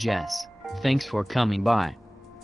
Jess, thanks for coming by.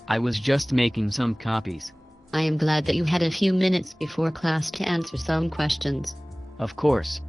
I was just making some copies. I am glad that you had a few minutes before class to answer some questions. Of course.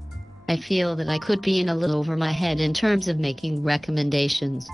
I feel that I could be in a little over my head in terms of making recommendations.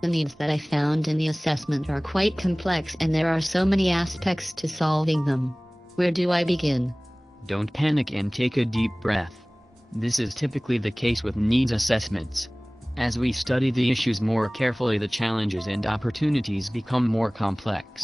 The needs that I found in the assessment are quite complex and there are so many aspects to solving them. Where do I begin? Don't panic and take a deep breath. This is typically the case with needs assessments. As we study the issues more carefully the challenges and opportunities become more complex.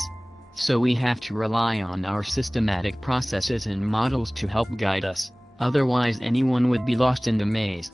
So we have to rely on our systematic processes and models to help guide us, otherwise anyone would be lost in the maze.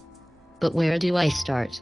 But where do I start?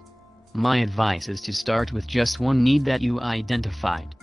My advice is to start with just one need that you identified.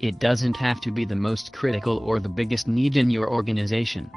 It doesn't have to be the most critical or the biggest need in your organization.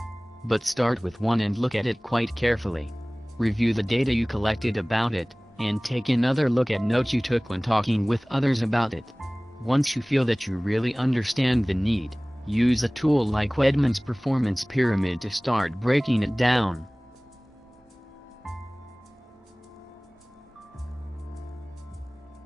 But start with one and look at it quite carefully. Review the data you collected about it, and take another look at notes you took when talking with others about it. Once you feel that you really understand the need, use a tool like Wedman's Performance Pyramid to start breaking it down.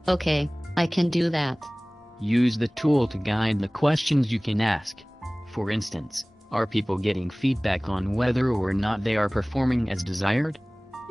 Okay, I can do that. Use the tool to guide the questions you can ask. For instance, are people getting feedback on whether or not they are performing as desired?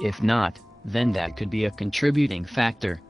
If not, then that could be a contributing factor.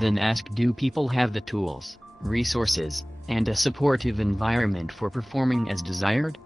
Then ask do people have the tools, resources, and a supportive environment for performing as desired?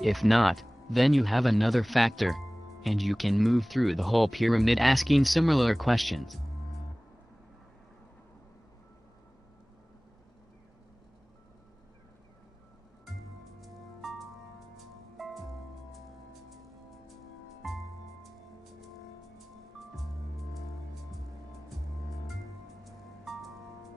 If not, then you have another factor. And you can move through the whole pyramid asking similar questions.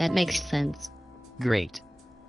That makes sense. Great.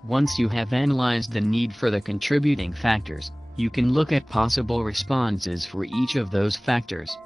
Once you have analyzed the need for the contributing factors, you can look at possible responses for each of those factors.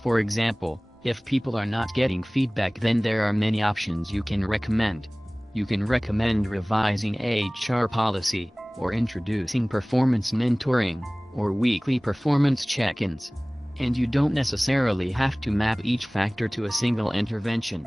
For example, if people are not getting feedback then there are many options you can recommend. You can recommend revising HR policy, or introducing performance mentoring, or weekly performance check-ins. And you don't necessarily have to map each factor to a single intervention.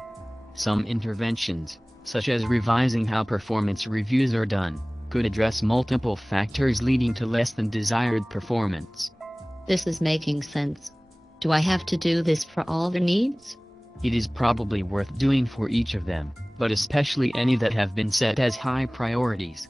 Some interventions, such as revising how performance reviews are done, could address multiple factors leading to less than desired performance. This is making sense. Do I have to do this for all the needs? It is probably worth doing for each of them, but especially any that have been set as high priorities.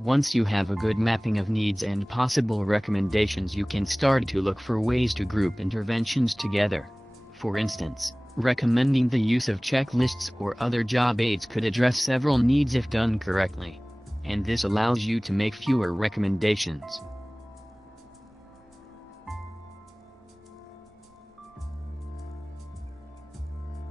Once you have a good mapping of needs and possible recommendations you can start to look for ways to group interventions together. For instance, recommending the use of checklists or other job aids could address several needs if done correctly. And this allows you to make fewer recommendations.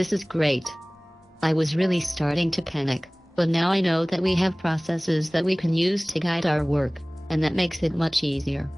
This is great. I was really starting to panic, but now I know that we have processes that we can use to guide our work, and that makes it much easier.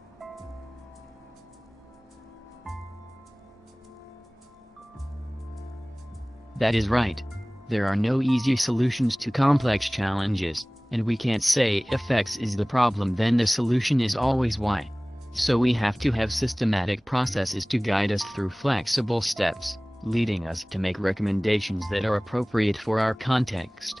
That is right. There are no easy solutions to complex challenges, and we can't say if X is the problem then the solution is always Y. So we have to have systematic processes to guide us through flexible steps, leading us to make recommendations that are appropriate for our context.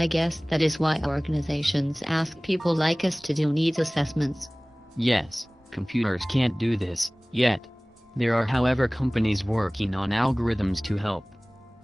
I guess that is why organizations ask people like us to do needs assessments. Yes, computers can't do this, yet. There are however companies working on algorithms to help.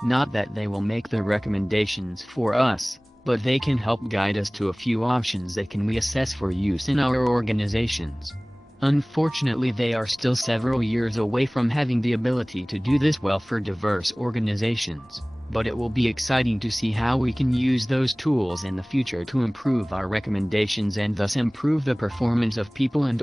Not that they will make the recommendations for us, but they can help guide us to a few options that can we assess for use in our organizations. Unfortunately they are still several years away from having the ability to do this well for diverse organizations, but it will be exciting to see how we can use those tools in the future to improve our recommendations and thus improve the performance of people and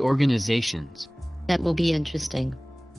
organizations. That will be interesting.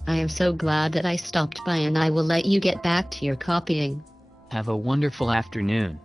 I am so glad that I stopped by and I will let you get back to your copying. Have a wonderful afternoon.